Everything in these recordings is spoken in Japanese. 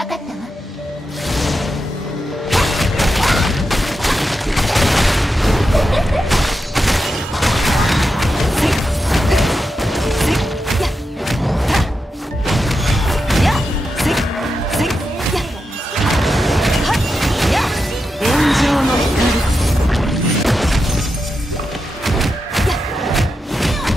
分かったわ。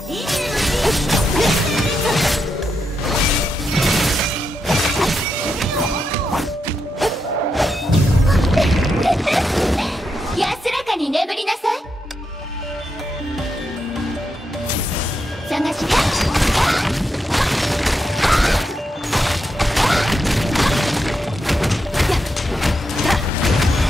安らかに眠りなさい。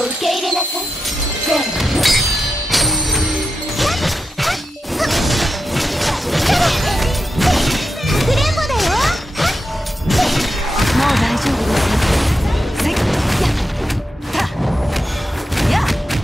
を受け入れなさい。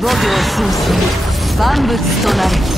五進万物となれ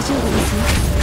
大丈夫ですよ。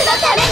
のために。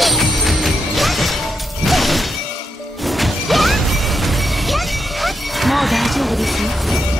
もう大丈夫ですよ。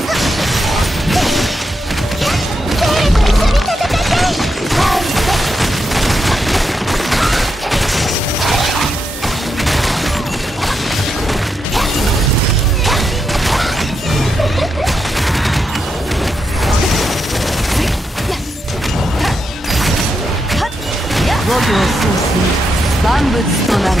物となる。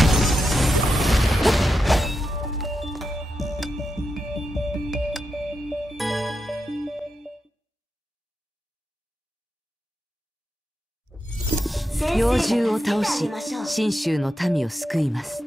妖獣を倒し信州の民を救います。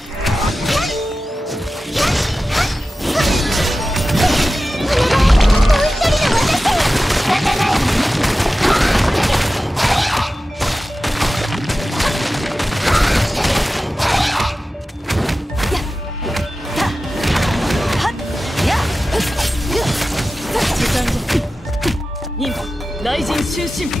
雷神終身もう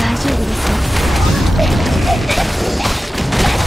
大丈夫です。よ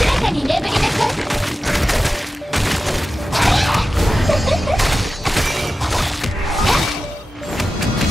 明らかに眠りなさい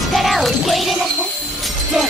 力を受け入れなさい。ゼロ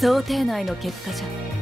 想定内の結果じゃ。